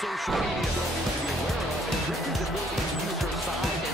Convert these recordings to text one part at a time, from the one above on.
social media. Be aware of and represent your side.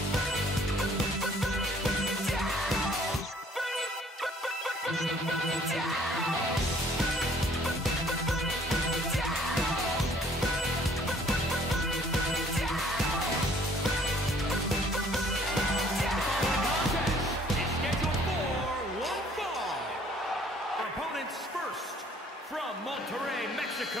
First, from Monterrey, Mexico,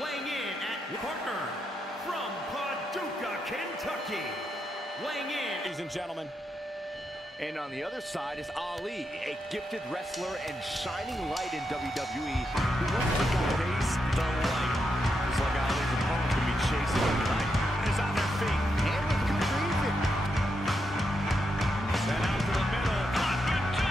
weighing in at partner, from Paducah, Kentucky, weighing in. Ladies and gentlemen, and on the other side is Ali, a gifted wrestler and shining light in WWE who face the light.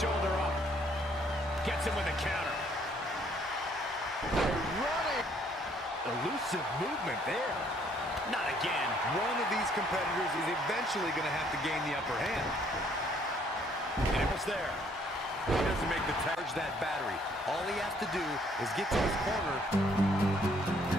shoulder up. Gets him with a counter. Running. Elusive movement there. Not again. One of these competitors is eventually going to have to gain the upper hand. And it was there. He doesn't make the charge that battery. All he has to do is get to his corner.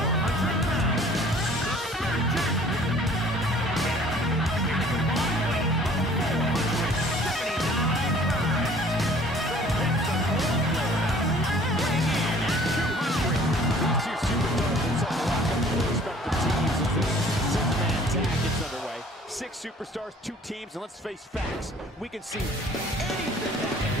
six superstars, two teams, and let's face facts. We can see anything happen.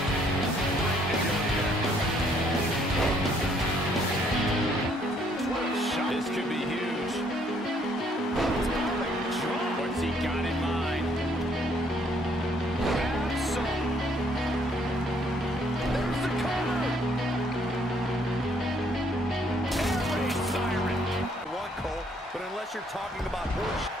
you're talking about Bush.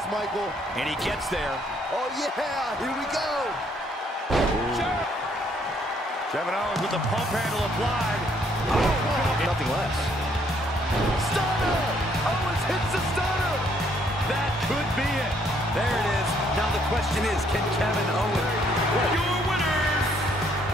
This, Michael. And he gets there. Oh, yeah, here we go. Kevin Owens with the pump handle applied. oh Nothing less. Stunner! Owens hits the stunner! That could be it. There it is. Now the question is, can Kevin Owens... Your winners,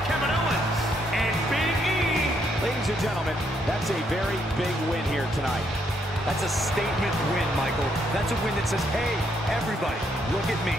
Kevin Owens and Big E. Ladies and gentlemen, that's a very big win here tonight. That's a statement win, Michael. That's a win that says, hey, everybody, look at me.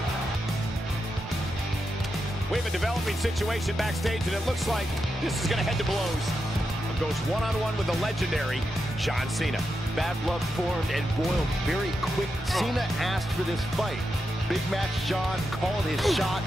We have a developing situation backstage, and it looks like this is going to head to blows. Goes one-on-one with the legendary John Cena. Bad blood formed and boiled very quick. Oh. Cena asked for this fight. Big Match John called his shot.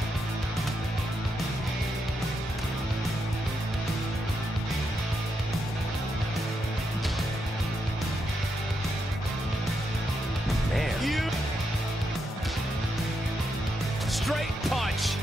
Straight punch.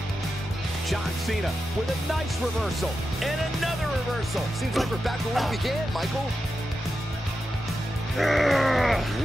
John Cena with a nice reversal. And another reversal. Seems like we're back where we began, Michael.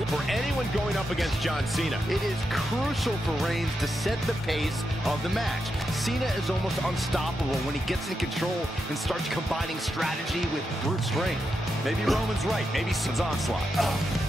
For anyone going up against John Cena, It is crucial for Reigns to set the pace of the match. Cena is almost unstoppable when he gets in control and starts combining strategy with brute strength. Maybe Roman's right. Maybe Cena's onslaught.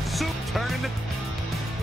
Soup turning the...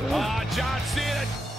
Ah, John Cena.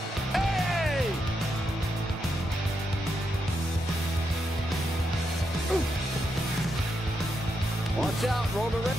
Watch out, Roman Reigns.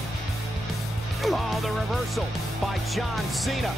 Oh, the reversal by John Cena.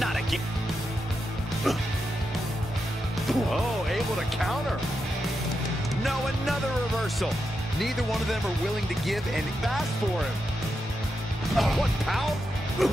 Not again. Oh, able to counter. No, another reversal. Neither one of them are willing to give and fast for him. What power?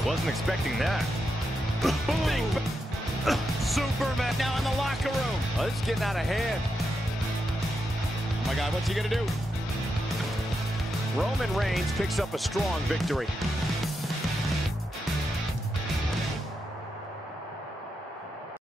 Wasn't expecting that. Superman now in the locker room. Oh, this is getting out of hand. Oh my God, what's he gonna do? Roman Reigns picks up a strong victory.